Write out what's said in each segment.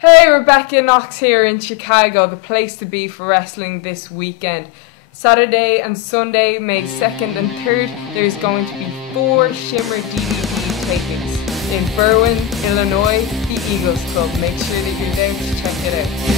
Hey, Rebecca Knox here in Chicago, the place to be for wrestling this weekend. Saturday and Sunday, May 2nd and 3rd, there's going to be four Shimmer DVD tapings in Berwyn, Illinois, the Eagles Club. Make sure that you're there to check it out.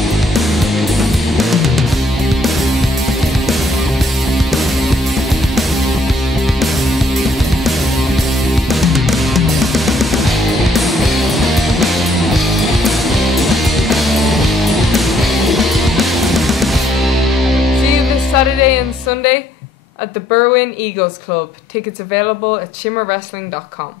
Saturday and Sunday at the Berwyn Eagles Club. Tickets available at shimmerwrestling.com.